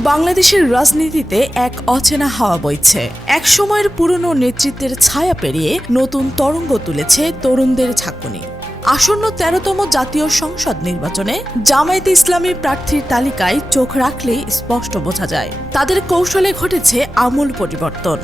বাংলাদেশের রাজনীতিতে এক অচেনা হাওয়া বইছে। এক সময়ের পুরনো নেতৃত্বের ছায়া পেরিয়ে নতুন তরঙ্গ তুলেছে তরুণদের ঝাঁকুনি আসন্ন তেরোতম জাতীয় সংসদ নির্বাচনে জামায়াতে ইসলামী প্রার্থীর তালিকায় চোখ রাখলেই স্পষ্ট বোঝা যায়, তাদের কৌশলে ঘটেছে আমূল পরিবর্তন।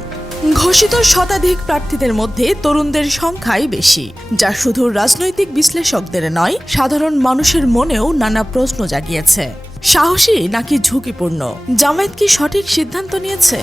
ঘোষিত শতাধিক প্রার্থীদের মধ্যে তরুণদের সংখ্যাই বেশি, যা শুধু রাজনৈতিক বিশ্লেষকদের নয়, সাধারণ মানুষের মনেও নানা প্রশ্ন জাগিয়েছে। সাহসী নাকি ঝুঁকিপূর্ণ? জামায়াত কি সঠিক সিদ্ধান্ত নিয়েছে?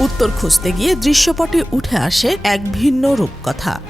উত্তর খুঁজতে গিয়ে দৃশ্যপটে উঠে আসে এক ভিন্ন রূপকথা।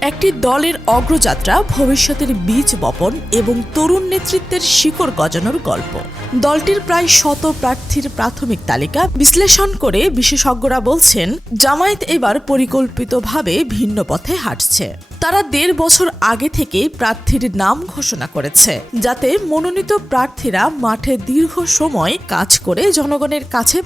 একটি দলের অগ্রযাত্রা, ভবিষ্যতের বীজ বপন এবং তরুণ নেতৃত্বের শিকড় গজানোর গল্প। দলটির প্রায় শত প্রার্থীর প্রাথমিক তালিকা বিশ্লেষণ করে বিশেষজ্ঞরা বলছেন, জামায়াত এবার পরিকল্পিতভাবে ভিন্ন পথে হাঁটছে। তারা দেড় বছর আগে থেকেই প্রার্থীর নাম ঘোষণা করেছে, যাতে মনোনীত প্রার্থীরা মাঠে দীর্ঘ সময় কাজ করে জনগণের কাছে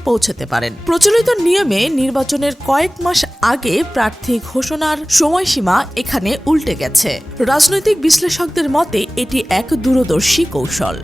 পৌঁছতে পারেন। প্রচলিত নিয়মে নির্বাচনের কয়েক মাস আগে প্রার্থী ঘোষণার সময়সীমা এখানে উল্টে গেছে। রাজনৈতিক বিশ্লেষকদের মতে এটি এক দূরদর্শী কৌশল।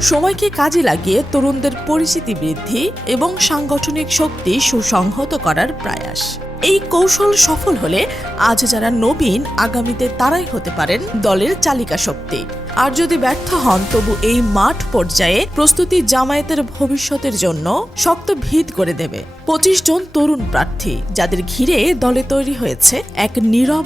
সময়কে কাজে লাগিয়ে তরুণদের পরিচিতি বৃদ্ধি এবং সাংগঠনিক শক্তি সুসংহত করার প্রয়াস। এই কৌশল সফল হলে আজ যারা নবীন, আগামীতে তারাই হতে পারেন দলের চালিকা শক্তি। আর যদি ব্যর্থ হন, তবু এই মাঠ পর্যায়ে প্রস্তুতি জামায়াতের ভবিষ্যতের জন্য শক্ত ভিত করে দেবে। পঁচিশ জন তরুণ প্রার্থী, যাদের ঘিরে দলে তৈরি হয়েছে এক নীরব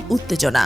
উত্তেজনা।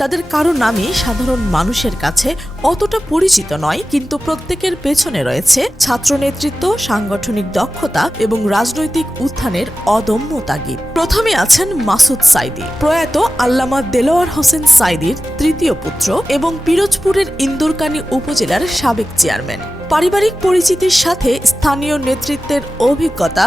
তাদের কারও নামই সাধারণ মানুষের কাছে অতটা পরিচিত নয়, কিন্তু প্রত্যেকের পেছনে রয়েছে ছাত্র নেতৃত্ব সাংগঠনিক দক্ষতা এবং রাজনৈতিক উত্থানের অদম্য তাগিদ প্রথমে আছেন মাসুদ সাইদি, প্রয়াত আল্লামা দেলোয়ার হোসেন সাইদির তৃতীয় পুত্র এবং পিরোজপুরের ইন্দুরকানী উপজেলার সাবেক চেয়ারম্যান। পারিবারিক পরিচিতির সাথে স্থানীয় নেতৃত্বের অভিজ্ঞতা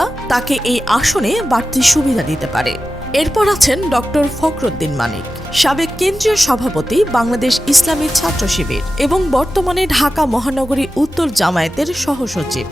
তাকে এই আসনে বাড়তি সুবিধা দিতে পারে। এরপর আছেন ডক্টর ফখরুদ্দিন মানিক। সাবেক কেন্দ্রীয় সভাপতি বাংলাদেশ ইসলামী ছাত্র শিবির এবং বর্তমানে ঢাকা মহানগরী উত্তর জামায়াতের সহসচিব।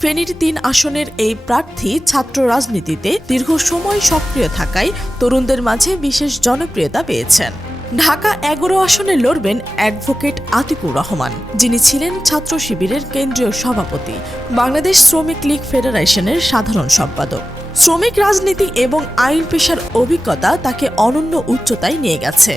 ফেনীর তিন আসনের এই প্রার্থী ছাত্র রাজনীতিতে দীর্ঘ সময় সক্রিয় থাকায় তরুণদের মাঝে বিশেষ জনপ্রিয়তা পেয়েছেন। ঢাকা এগারো আসনে লড়বেন অ্যাডভোকেট আতিকুর রহমান, যিনি ছিলেন ছাত্র শিবিরের কেন্দ্রীয় সভাপতি, বাংলাদেশ শ্রমিক লীগ ফেডারেশনের সাধারণ সম্পাদক। শ্রমিক রাজনীতি এবং আইন পেশার অভিজ্ঞতা তাকে অনন্য উচ্চতায় নিয়ে গেছে।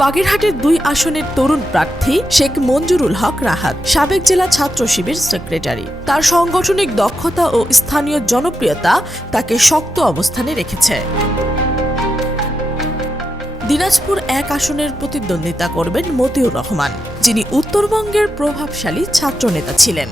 বাগেরহাটের দুই আসনের তরুণ প্রার্থী শেখ মঞ্জুরুল হক রাহাত, সাবেক জেলা ছাত্র শিবির সেক্রেটারি। তার সাংগঠনিক দক্ষতা ও স্থানীয় জনপ্রিয়তা তাকে শক্ত অবস্থানে রেখেছে। দিনাজপুর এক আসনের প্রতিদ্বন্দ্বিতা করবেন মতিউর রহমান, যিনি উত্তরবঙ্গের প্রভাবশালী ছাত্রনেতা ছিলেন।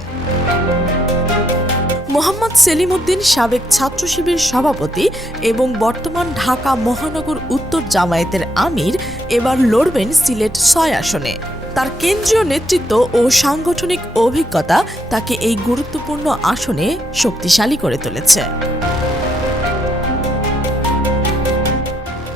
সেলিম উদ্দিন সাবেক ছাত্র শিবির সভাপতি এবং বর্তমান ঢাকা মহানগর উত্তর জামায়াতের আমির এবার লড়বেন সিলেট ছয় আসনে। তার কেন্দ্রীয় নেতৃত্ব ও সাংগঠনিক অভিজ্ঞতা তাকে এই গুরুত্বপূর্ণ আসনে শক্তিশালী করে তুলেছে।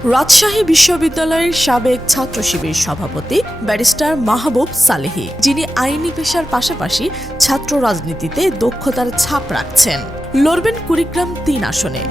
রাজশাহী বিশ্ববিদ্যালয়ের সাবেক ছাত্র শিবির সভাপতি ব্যারিস্টার মাহবুব সালেহি, যিনি আইনি পেশার পাশাপাশি ছাত্র রাজনীতিতে দক্ষতার ছাপ রাখছেন। লড়বেন কুড়িগ্রাম তিন আসনে।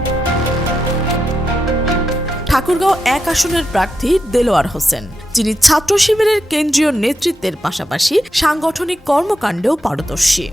ঠাকুরগাঁও এক আসনের প্রার্থী দেলোয়ার হোসেন, যিনি ছাত্র শিবিরের কেন্দ্রীয় নেতৃত্বের পাশাপাশি সাংগঠনিক কর্মকাণ্ডেও পারদর্শী।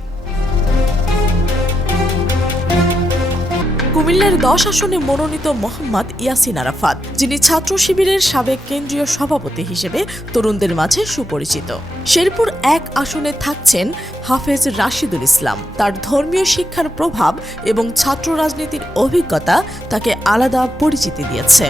কুমিল্লার দশ আসনে মনোনীত মোহাম্মদ ইয়াসিন আরাফাত, যিনি ছাত্র শিবিরের সাবেক কেন্দ্রীয় সভাপতি হিসেবে তরুণদের মাঝে সুপরিচিত। শেরপুর এক আসনে থাকছেন হাফেজ রাশিদুল ইসলাম। তার ধর্মীয় শিক্ষার প্রভাব এবং ছাত্র রাজনীতির অভিজ্ঞতা তাকে আলাদা পরিচিতি দিয়েছে।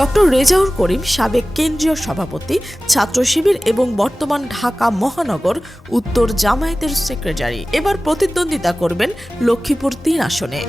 ডক্টর রেজাউর করিম সাবেক কেন্দ্রীয় সভাপতি, ছাত্র শিবির এবং বর্তমান ঢাকা মহানগর উত্তর জামায়াতের সেক্রেটারি। এবার প্রতিদ্বন্দ্বিতা করবেন লক্ষ্মীপুর তিন আসনে।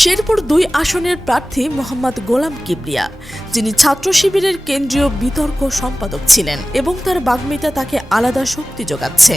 শেরপুর দুই আসনের প্রার্থী মোহাম্মদ গোলাম কিবরিয়া, যিনি ছাত্র শিবিরের কেন্দ্রীয় বিতর্ক সম্পাদক ছিলেন এবং তার বাগ্মিতা তাকে আলাদা শক্তি যোগাচ্ছে।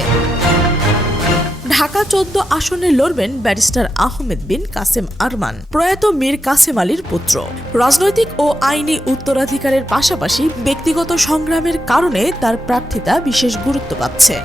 ঢাকা চোদ্দ আসনে লড়বেন ব্যারিস্টার আহমেদ বিন কাসেম আরমান, প্রয়াত মীর কাসেম আলীর পুত্র। রাজনৈতিক ও আইনি উত্তরাধিকারের পাশাপাশি ব্যক্তিগত সংগ্রামের কারণে তার প্রার্থিতা বিশেষ গুরুত্ব পাচ্ছে।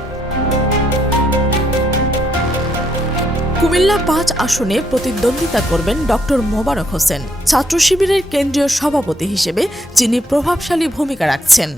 কুমিল্লা পাঁচ আসনে প্রতিদ্বন্দ্বিতা করবেন ডক্টর মোবারক হোসেন ছাত্র শিবিরের কেন্দ্রীয় সভাপতি হিসেবে যিনি প্রভাবশালী ভূমিকা রাখছেন।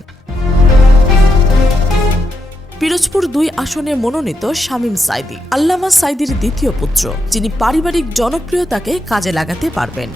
পিরোজপুর দুই আসনে মনোনীত শামীম সাইদি, আল্লামা সাইদির দ্বিতীয় পুত্র, যিনি পারিবারিক জনপ্রিয়তাকে কাজে লাগাতে পারবেন।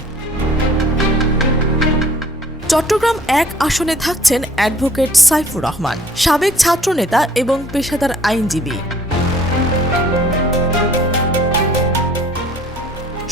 চট্টগ্রাম এক আসনে থাকছেন অ্যাডভোকেট সাইফুর রহমান, সাবেক ছাত্রনেতা এবং পেশাদার আইনজীবী।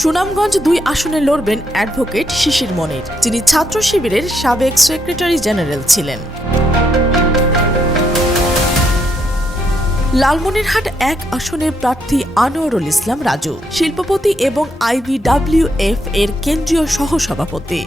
সুনামগঞ্জ দুই আসনে লড়বেন অ্যাডভোকেট শিশির মনির, যিনি ছাত্র শিবিরের সাবেক সেক্রেটারি জেনারেল ছিলেন। লালমনিরহাট এক আসনের প্রার্থী আনোয়ারুল ইসলাম রাজু, শিল্পপতি এবং আইবিডব্লিউএফ এর কেন্দ্রীয় সহসভাপতি।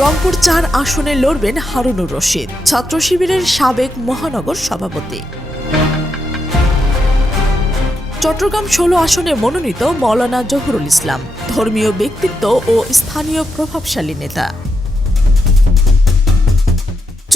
রংপুর চার আসনে লড়বেন হারুনুর রশিদ, ছাত্র শিবিরের সাবেক মহানগর সভাপতি। চট্টগ্রাম ষোলো আসনে মনোনীত মৌলানা জহুরুল ইসলাম, ধর্মীয় ব্যক্তিত্ব ও স্থানীয় প্রভাবশালী নেতা।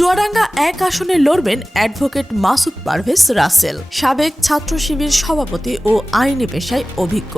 চুয়াডাঙ্গা এক আসনে লড়বেন অ্যাডভোকেট মাসুদ পারভেজ রাসেল, সাবেক ছাত্র শিবির সভাপতি ও আইনি পেশায় অভিজ্ঞ।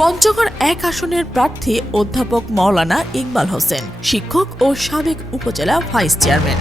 পঞ্চগড় এক আসনের প্রার্থী অধ্যাপক মৌলানা ইকবাল হোসেন, শিক্ষক ও সাবেক উপজেলা ভাইস চেয়ারম্যান।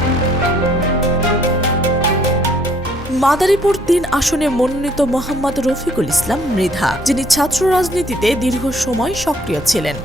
মাদারীপুর তিন আসনে মনোনীত মোহাম্মদ রফিকুল ইসলাম মৃধা, যিনি ছাত্র রাজনীতিতে দীর্ঘ সময় সক্রিয় ছিলেন।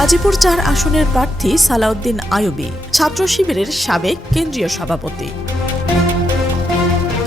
গাজীপুর চার আসনের প্রার্থী সালাউদ্দিন আয়ুবি ছাত্র শিবিরের সাবেক কেন্দ্রীয় সভাপতি।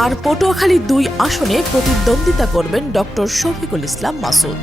আর পটুয়াখালী দুই আসনে প্রতিদ্বন্দ্বিতা করবেন ডক্টর শফিকুল ইসলাম মাসুদ।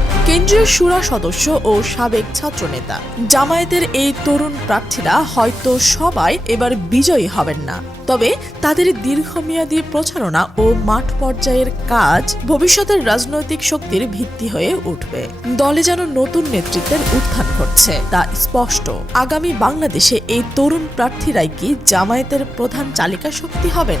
কেন্দ্রীয় সুরা সদস্য ও সাবেক ছাত্রনেতা। জামায়াতের এই তরুণ প্রার্থীরা হয়তো সবাই এবার বিজয়ী হবেন না। তবে তাদের দীর্ঘমেয়াদী প্রচারণা ও মাঠ পর্যায়ের কাজ ভবিষ্যতের রাজনৈতিক শক্তির ভিত্তি হয়ে উঠবে। দলে যেন নতুন নেতৃত্বের উত্থান ঘটছে, তা স্পষ্ট। আগামী বাংলাদেশে এই তরুণ প্রার্থীরাই কি জামায়াতের প্রধান চালিকা শক্তি হবেন?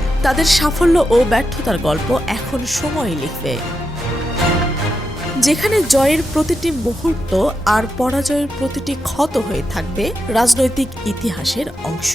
তাদের সাফল্য ও ব্যর্থতার গল্প এখন সময় লিখবে। যেখানে জয়ের প্রতিটি মুহূর্ত আর পরাজয়ের প্রতিটি ক্ষত হয়ে থাকবে রাজনৈতিক ইতিহাসের অংশ।